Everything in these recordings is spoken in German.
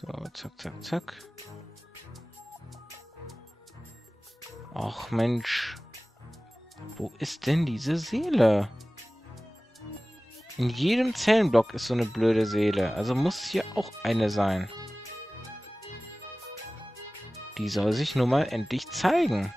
So, zack, zack, zack. Ach Mensch. Wo ist denn diese Seele? In jedem Zellenblock ist so eine blöde Seele. Also muss hier auch eine sein. Die soll sich nun mal endlich zeigen.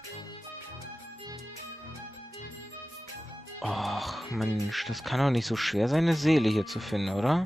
Ach, Mensch, das kann doch nicht so schwer sein, eine Seele hier zu finden, oder?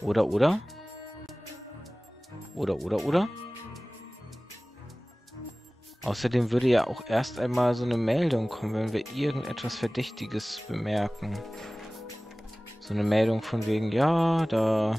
Oder, oder? Oder, oder, oder? Außerdem würde ja auch erst einmal so eine Meldung kommen, wenn wir irgendetwas Verdächtiges bemerken. So eine Meldung von wegen, ja, da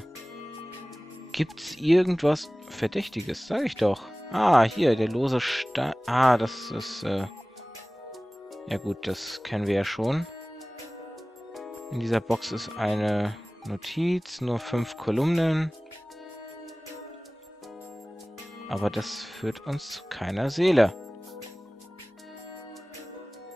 gibt's irgendwas Verdächtiges, sag ich doch. Ah, hier, der lose Stein. Ah, das ist, äh... Ja gut, das kennen wir ja schon. In dieser Box ist eine Notiz, nur fünf Kolumnen. Aber das führt uns zu keiner Seele.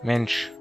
Mensch.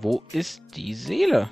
Wo ist die Seele?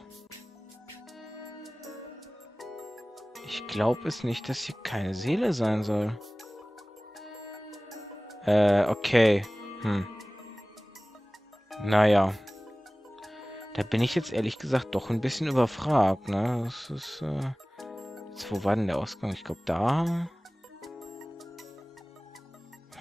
Ich glaube es nicht, dass hier keine Seele sein soll. Äh, okay. Hm. Naja. Da bin ich jetzt ehrlich gesagt doch ein bisschen überfragt, ne? Das ist, äh... Jetzt, wo war denn der Ausgang? Ich glaube, da...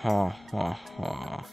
Ha, ha, ha.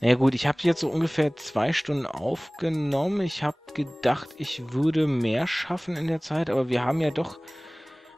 Naja gut, ich habe jetzt so ungefähr zwei Stunden aufgenommen. Ich habe gedacht, ich würde mehr schaffen in der Zeit, aber wir haben ja doch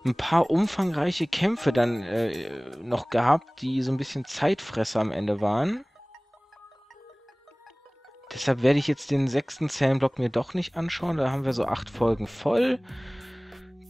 ein paar umfangreiche Kämpfe dann äh, noch gehabt, die so ein bisschen Zeitfresser am Ende waren. Deshalb werde ich jetzt den sechsten Zellenblock mir doch nicht anschauen. Da haben wir so acht Folgen voll.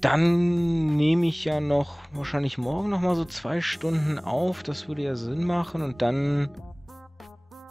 Dann nehme ich ja noch wahrscheinlich morgen noch mal so zwei Stunden auf. Das würde ja Sinn machen. Und dann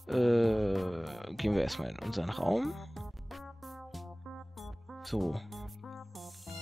äh, gehen wir erstmal in unseren Raum. So.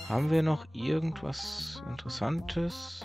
Haben wir noch irgendwas Interessantes?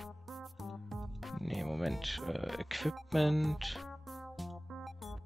Ne, Moment. Äh, Equipment.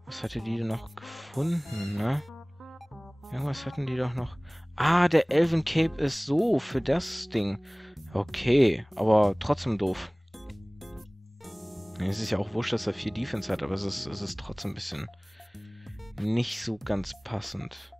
Was hatte die denn noch gefunden, ne? Irgendwas hatten die doch noch. Ah, der Elven Cape ist so für das Ding. Okay, aber trotzdem doof. Es ist ja auch wurscht, dass er viel Defense hat, aber es ist, es ist trotzdem ein bisschen nicht so ganz passend.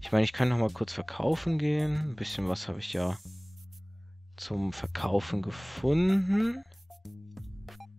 Ich meine, ich kann noch mal kurz verkaufen gehen. Ein bisschen was habe ich ja zum Verkaufen gefunden.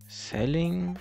Selling.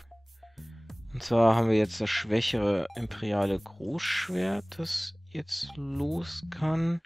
Und zwar haben wir jetzt das schwächere imperiale Großschwert, das jetzt los kann.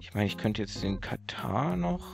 Ich meine, ich könnte jetzt den Katar noch,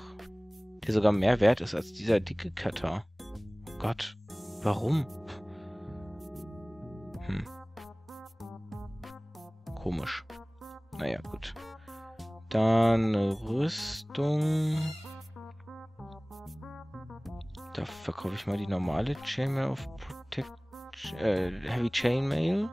der sogar mehr wert ist als dieser dicke Katar. Oh Gott, warum? Hm. Komisch. Naja, gut. Dann Rüstung. Da verkaufe ich mal die normale Chainmail auf Protect äh, Heavy Chainmail.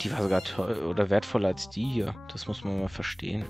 Die war sogar toll oder wertvoller als die hier. Das muss man mal verstehen.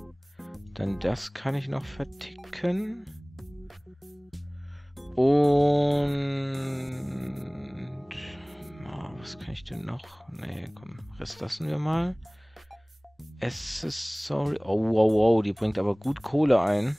Dann das kann ich noch verticken. Und... Oh, was kann ich denn noch? Nee, komm, Rest lassen wir mal. Accessory... Oh, wow, wow, die bringt aber gut Kohle ein.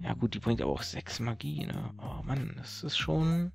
Ja gut, die bringt aber auch sechs Magie, ne? Oh Mann, das ist schon...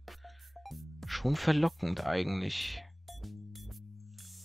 Schon verlockend eigentlich.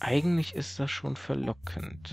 Eigentlich ist das schon verlockend.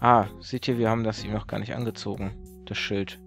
Ah, seht ihr, wir haben das ihm noch gar nicht angezogen. Das Schild.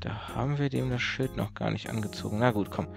Da haben wir dem das Schild noch gar nicht angezogen. Na gut, komm.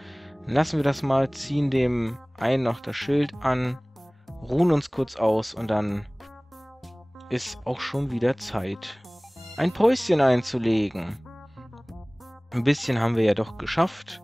Dann lassen wir das mal, ziehen dem einen noch das Schild an, ruhen uns kurz aus und dann ist auch schon wieder Zeit, ein Päuschen einzulegen. Ein bisschen haben wir ja doch geschafft,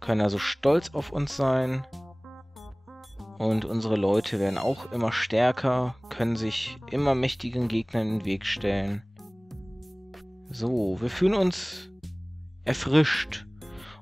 können also stolz auf uns sein. Und unsere Leute werden auch immer stärker, können sich immer mächtigen Gegnern in den Weg stellen. So, wir fühlen uns erfrischt.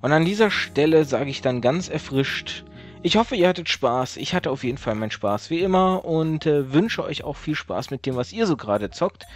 Und an dieser Stelle sage ich dann ganz erfrischt, ich hoffe, ihr hattet Spaß. Ich hatte auf jeden Fall meinen Spaß, wie immer, und äh, wünsche euch auch viel Spaß mit dem, was ihr so gerade zockt.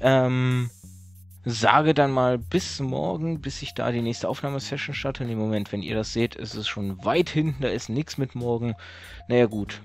Ähm, sage dann mal bis morgen, bis ich da die nächste Aufnahmesession starte. Dem Moment, wenn ihr das seht, ist es schon weit hinten, da ist nichts mit morgen. Naja gut,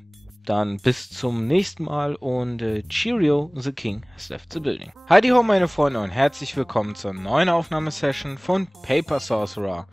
dann bis zum nächsten Mal und äh, Cheerio, the King has left the building. Heidi ho, meine Freunde, und herzlich willkommen zur neuen Aufnahmesession von Paper Sorcerer.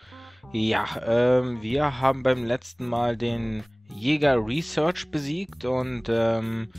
Ja, ähm, wir haben beim letzten Mal den Jäger Research besiegt und ähm,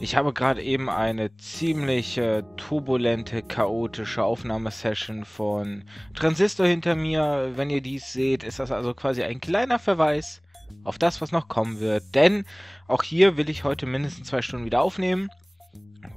ich habe gerade eben eine ziemlich turbulente, chaotische Aufnahmesession von Transistor hinter mir. Wenn ihr dies seht, ist das also quasi ein kleiner Verweis auf das, was noch kommen wird. Denn auch hier will ich heute mindestens zwei Stunden wieder aufnehmen.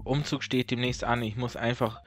Umzug steht demnächst an. Ich muss einfach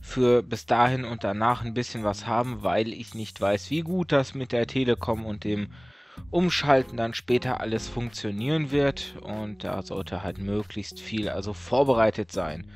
für bis dahin und danach ein bisschen was haben, weil ich nicht weiß, wie gut das mit der Telekom und dem Umschalten dann später alles funktionieren wird. Und da sollte halt möglichst viel also vorbereitet sein.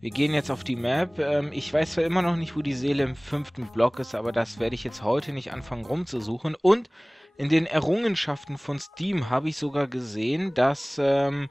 Wir gehen jetzt auf die Map. Ähm, ich weiß zwar immer noch nicht, wo die Seele im fünften Block ist, aber das werde ich jetzt heute nicht anfangen rumzusuchen. Und in den Errungenschaften von Steam habe ich sogar gesehen, dass ähm,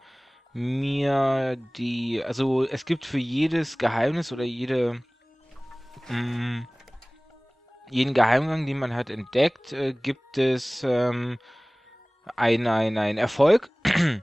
mir die, also es gibt für jedes Geheimnis oder jede, mh, mm, jeden Geheimgang, den man hat entdeckt, äh, gibt es ähm, einen ein Erfolg.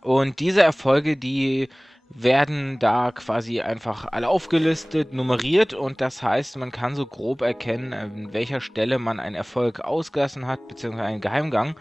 Und diese Erfolge, die werden da quasi einfach alle aufgelistet, nummeriert und das heißt, man kann so grob erkennen, an welcher Stelle man einen Erfolg ausgelassen hat, beziehungsweise einen Geheimgang.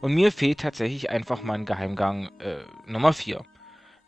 Und mir fehlt tatsächlich einfach mein Geheimgang äh, Nummer 4.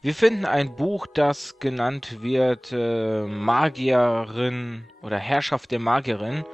Wir finden ein Buch, das genannt wird äh, Magierin oder Herrschaft der Magierin.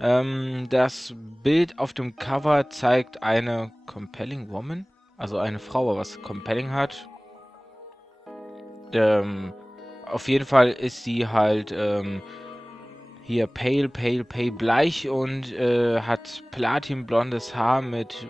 Ähm, das Bild auf dem Cover zeigt eine Compelling Woman, also eine Frau, was Compelling hat ähm, auf jeden Fall ist sie halt ähm, hier pale, pale, pale bleich und äh, hat platinblondes Haar mit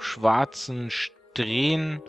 schwarzen Strähnen,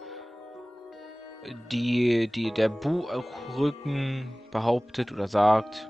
die, die der Buchrücken behauptet oder sagt.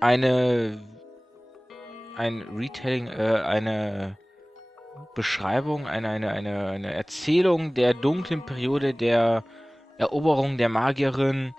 Eine ein Retelling, äh, eine Beschreibung, eine, eine, eine, eine Erzählung der dunklen Periode der Eroberung der Magierin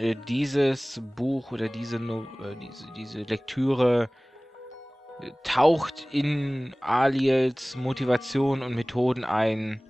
äh, dieses Buch oder diese, äh, diese, diese Lektüre äh, taucht in Aliels Motivation und Methoden ein.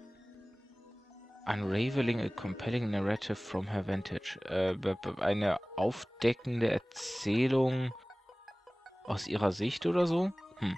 Unraveling a compelling narrative from her vantage. Äh, eine aufdeckende Erzählung aus ihrer Sicht oder so? Hm.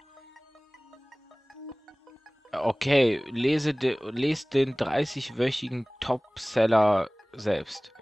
Okay, lese de, lest den 30-wöchigen Topseller selbst.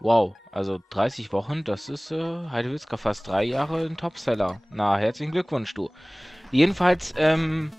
Wow, also 30 Wochen, das ist, äh, Heidewitzka, fast drei Jahre ein Topseller. Na, herzlichen Glückwunsch, du. Jedenfalls, ähm...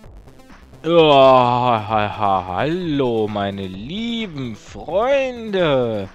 Oh, ha, ha, hallo, meine lieben Freunde.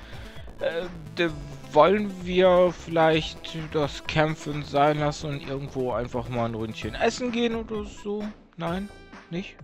Äh, wollen wir vielleicht das Kämpfen sein lassen und irgendwo einfach mal ein Ründchen essen gehen oder so? Nein? Nicht?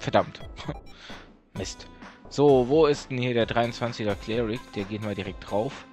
Verdammt. Mist. So, wo ist denn hier der 23er Cleric? Der geht mal direkt drauf.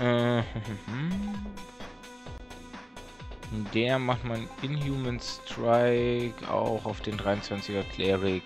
Äh, der macht man Inhuman Strike auch auf den 23er Cleric.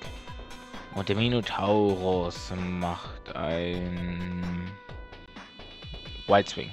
Und der Minotaurus macht ein Wild Swing.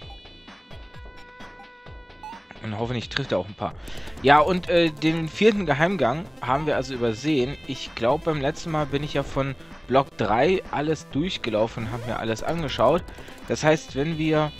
Und hoffentlich trifft er auch ein paar. Ja, und äh, den vierten Geheimgang haben wir also übersehen. Ich glaube, beim letzten Mal bin ich ja von Block 3 alles durchgelaufen und habe mir alles angeschaut. Das heißt, wenn wir...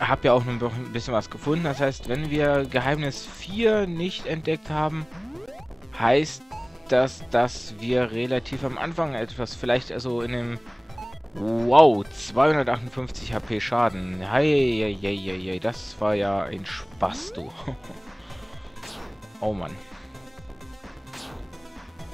Hab ja auch noch ein bisschen was gefunden. Das heißt, wenn wir Geheimnis 4 nicht entdeckt haben, heißt das, dass wir relativ am Anfang etwas, vielleicht also in dem Wow, 258 HP Schaden. Heieieiei, das war ja ein Spaß, du. oh Mann.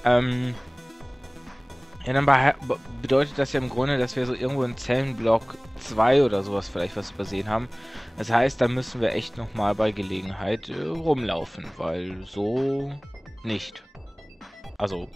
Ähm. Ja, dann bedeutet das ja im Grunde, dass wir so irgendwo in Zellenblock 2 oder sowas vielleicht was übersehen haben. Das heißt, da müssen wir echt nochmal bei Gelegenheit äh, rumlaufen, weil so nicht. Also,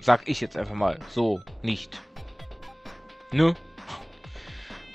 sag ich jetzt einfach mal, so nicht. Ne?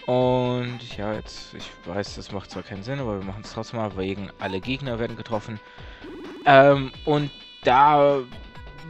Und ja, jetzt, ich weiß, das macht zwar keinen Sinn, aber wir machen es trotzdem mal, wegen alle Gegner werden getroffen. Ähm, und da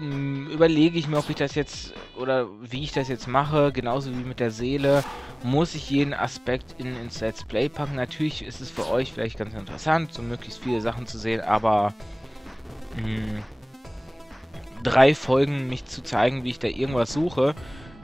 überlege ich mir, ob ich das jetzt, oder wie ich das jetzt mache, genauso wie mit der Seele, muss ich jeden Aspekt in, ins Let's Play packen. Natürlich ist es für euch vielleicht ganz interessant, so möglichst viele Sachen zu sehen, aber mh, hm, drei Folgen mich zu zeigen, wie ich da irgendwas suche,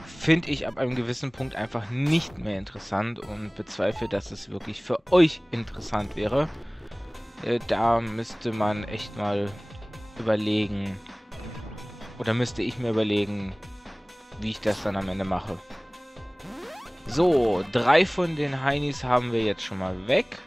finde ich ab einem gewissen Punkt einfach nicht mehr interessant und bezweifle, dass es wirklich für euch interessant wäre. Äh, da müsste man echt mal überlegen, oder müsste ich mir überlegen, wie ich das dann am Ende mache. So, drei von den Heinis haben wir jetzt schon mal weg.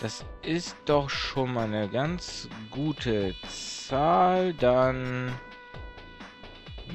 Das ist doch schon mal eine ganz gute Zahl. Dann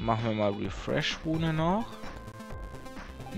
machen wir mal Refresh-Rune noch.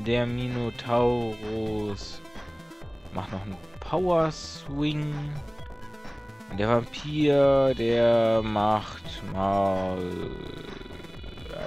Der Minotaurus macht noch einen Power Swing. Der Vampir, der macht mal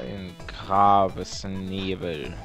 ein Grabesnebel.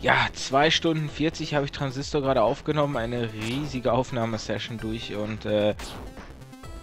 Ja, 2 Stunden 40 habe ich Transistor gerade aufgenommen. Eine riesige Aufnahmesession durch und äh,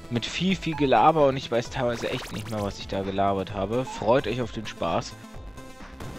mit viel, viel Gelaber und ich weiß teilweise echt nicht mehr, was ich da gelabert habe. Freut euch auf den Spaß.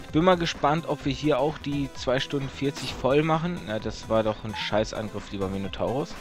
Ich bin mal gespannt, ob wir hier auch die 2 Stunden 40 voll machen. Na, das war doch ein Scheißangriff, lieber Minotaurus.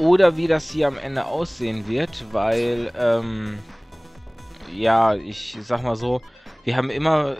Oder wie das hier am Ende aussehen wird, weil, ähm, ja, ich sag mal so, wir haben immer,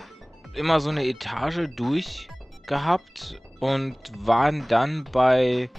immer so eine Etage durch gehabt und waren dann bei...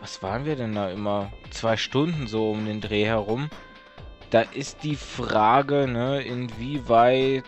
Was waren wir denn da immer? Zwei Stunden so um den Dreh herum. Da ist die Frage, ne, inwieweit...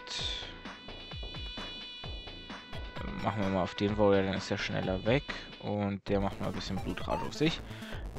Machen wir mal auf den Warrior, dann ist er schneller weg. Und der macht mal ein bisschen Blutrausch auf sich.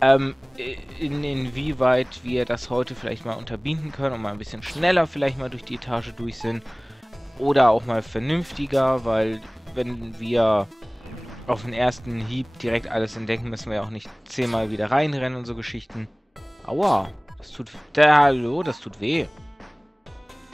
Ähm, in, inwieweit wir das heute vielleicht mal unterbinden können und mal ein bisschen schneller vielleicht mal durch die Etage durch sind. Oder auch mal vernünftiger, weil wenn wir auf den ersten Hieb direkt alles entdecken, müssen wir ja auch nicht zehnmal wieder reinrennen und so Geschichten. Aua, das tut... Da, hallo, das tut weh.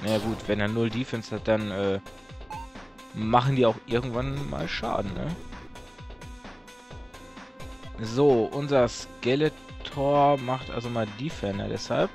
Na naja, gut, wenn er null Defense hat, dann äh, machen die auch irgendwann mal Schaden, ne? So, unser Skeletor macht also mal Defender, deshalb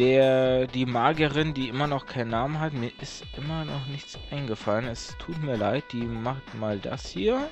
der, die Magierin, die immer noch keinen Namen hat, mir ist immer noch nichts eingefallen. Es tut mir leid, die macht mal das hier.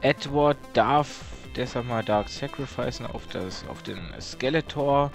Edward darf deshalb mal Dark Sacrificen auf, das, auf den Skeletor.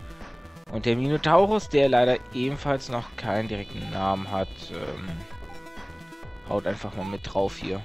Und der Minotaurus, der leider ebenfalls noch keinen direkten Namen hat, ähm, haut einfach mal mit drauf hier.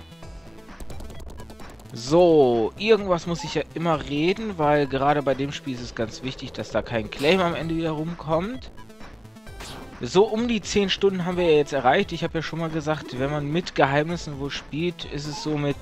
So, irgendwas muss ich ja immer reden, weil gerade bei dem Spiel ist es ganz wichtig, dass da kein Claim am Ende wieder rumkommt. So um die 10 Stunden haben wir ja jetzt erreicht. Ich habe ja schon mal gesagt, wenn man mit Geheimnissen wo spielt, ist es so mit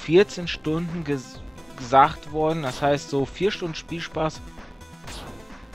14 Stunden ges gesagt worden. Das heißt, so 4 Stunden Spielspaß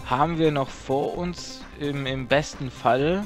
haben wir noch vor uns im, im besten Fall.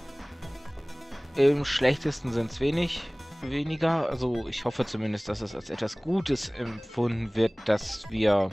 Im schlechtesten sind es wenig weniger. Also ich hoffe zumindest, dass es als etwas Gutes empfunden wird, dass wir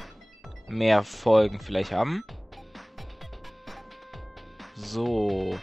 mehr Folgen vielleicht haben. So.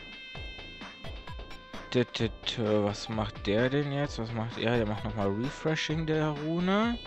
Was macht der denn jetzt? Was macht er? Der macht nochmal Refreshing der Rune.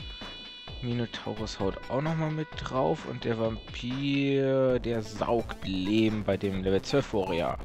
Minotaurus haut auch nochmal mit drauf. Und der Vampir, der saugt Leben bei dem Level 12 Warrior.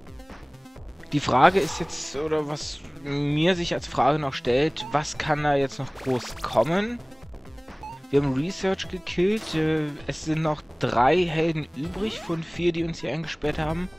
Die Frage ist jetzt, oder was mir sich als Frage noch stellt, was kann da jetzt noch groß kommen? Wir haben Research gekillt. Äh, es sind noch drei Helden übrig von vier, die uns hier eingesperrt haben.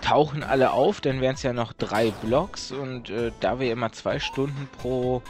Tauchen alle auf, dann wären es ja noch drei Blocks. Und äh, da wir immer zwei Stunden pro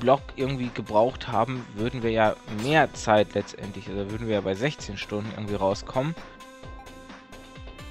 Block irgendwie gebraucht haben, würden wir ja mehr Zeit letztendlich, also würden wir ja bei 16 Stunden irgendwie rauskommen.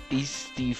Ist die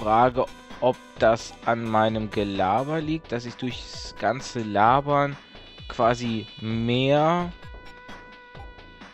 Frage, ob das an meinem Gelaber liegt, dass ich durchs ganze Labern quasi mehr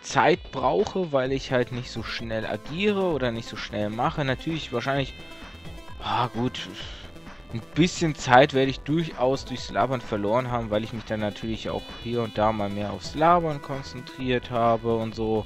Zeit brauche, weil ich halt nicht so schnell agiere oder nicht so schnell mache. Natürlich wahrscheinlich, ah gut, ein bisschen Zeit werde ich durchaus durchs Labern verloren haben, weil ich mich dann natürlich auch hier und da mal mehr aufs Labern konzentriert habe und so.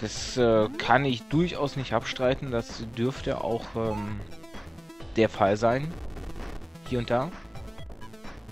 Das äh, kann ich durchaus nicht abstreiten. Das dürfte auch ähm, der Fall sein. Hier und da.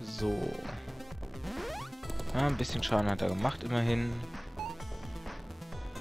So. Ja, ein bisschen Schaden hat er gemacht, immerhin.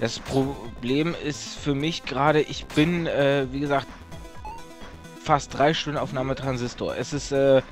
Das Problem ist für mich gerade, ich bin, äh, wie gesagt, fast drei Stunden Aufnahme Transistor. Es ist, äh,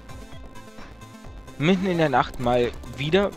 mitten in der Nacht mal wieder,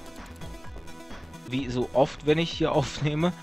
wie so oft, wenn ich hier aufnehme,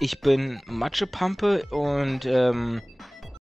ich bin Matschepampe und ähm,